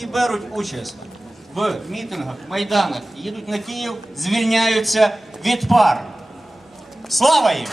які беруть участь в мітингах, майданах, їдуть на Київ, звільняються від пар. Слава їм!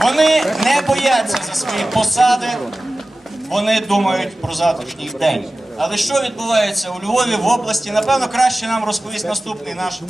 Вони не бояться за свої посади, вони думають про завтрашній день. Але що відбувається у Львові в області? Напевно, краще нам розповість наступний наш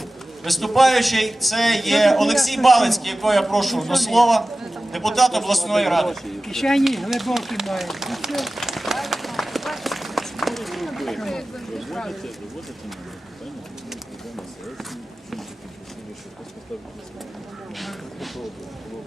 виступаючий. Це є Олексій Балицький, якого я прошу до слова, депутат обласної ради. Кишені глибокі мають.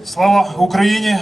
Слава Україні,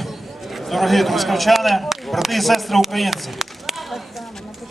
дорогі трускавчани, брати і сестри українці.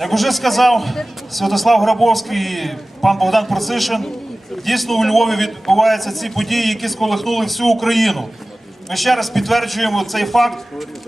Як уже сказав Святослав Грабовський і пан Богдан Процишин, дійсно у Львові відбуваються ці події, які сколихнули всю Україну. Ми ще раз підтверджуємо цей факт,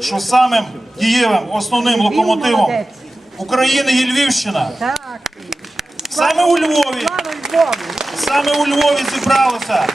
що самим дієвим основним локомотивом України є Львівщина. Так, Саме у Львові. Саме у Львові зібралося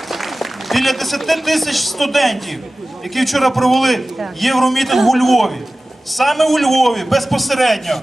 біля 10 тисяч студентів, які вчора провели євромітинг у Львові. Саме у Львові безпосередньо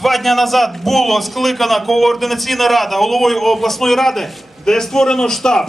два дні назад була скликана координаційна рада головою обласної ради, де створено штаб,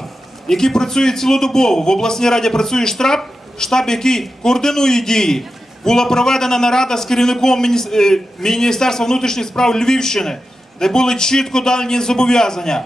який працює цілодобово. В обласній раді працює штаб, штаб, який координує дії. Була проведена нарада з керівником е, Міністерства внутрішніх справ Львівщини, де були чітко дані зобов'язання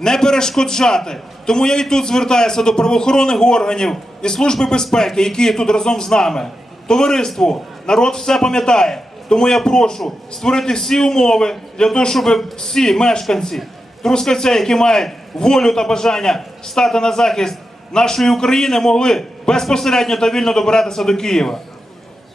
не перешкоджати. Тому я і тут звертаюся до правоохоронних органів і служби безпеки, які є тут разом з нами. Товариство, народ все пам'ятає. Тому я прошу створити всі умови для того, щоб всі мешканці Трускавця, які мають волю та бажання стати на захист нашої України, могли безпосередньо та вільно добиратися до Києва.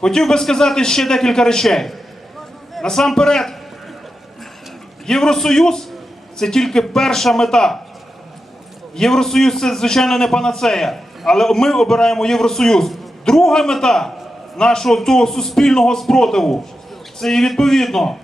Хотів би сказати ще декілька речей. Насамперед, Євросоюз це тільки перша мета. Євросоюз це, звичайно, не панацея, але ми обираємо Євросоюз. Друга мета нашого того суспільного спротиву це є відповідно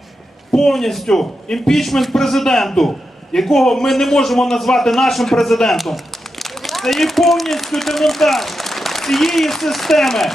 повністю імпічмент президенту, якого ми не можемо назвати нашим президентом. Це є повністю демонтаж цієї системи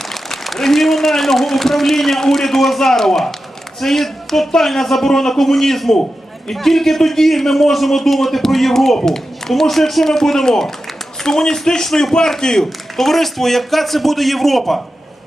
регіонального управління уряду Азарова. Це є тотальна заборона комунізму. І тільки тоді ми можемо думати про Європу. Тому що якщо ми будемо з комуністичною партією, товариство, яка це буде Європа?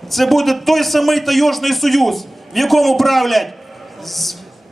Це буде той самий Тайожний Союз, в якому правлять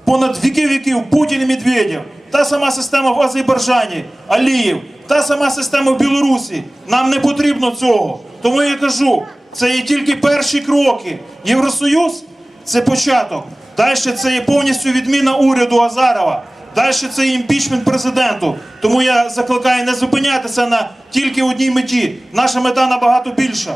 понад віки віків Путін і Медведєв. Та сама система в Азербайджані, Аліїв, та сама система в Білорусі. Нам не потрібно цього. Тому я кажу, це є тільки перші кроки. Євросоюз це початок. Далі це є повністю відміна уряду Азарова. Далі це імпічмент президенту. Тому я закликаю не зупинятися на тільки одній меті. Наша мета набагато більша.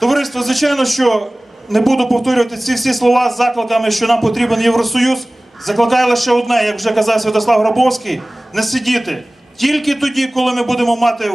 Товариство, звичайно, що не буду повторювати ці всі слова з закликами, що нам потрібен Євросоюз. Закликаю лише одне, як вже казав Святослав Грабовський, не сидіти. Тільки тоді, коли ми будемо мати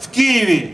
в Києві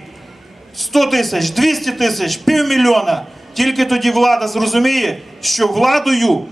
100 тисяч, 200 тисяч, півмільйона, тільки тоді влада зрозуміє, що владою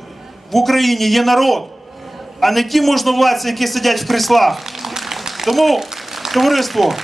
в Україні є народ, а не ті можновладці, які сидять в кріслах. Тому, товариство,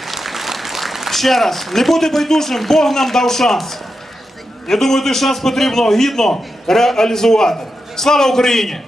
ще раз, не бути байдужим, Бог нам дав шанс. Я думаю, той шанс потрібно гідно реалізувати. Слава Україні!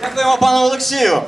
Дякуємо пану Олексію.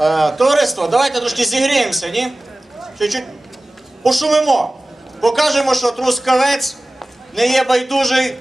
Е, товариство, давайте трошки зігріємося, ні? Чуть-чуть пошумимо. Покажемо, що трускавець не є байдужий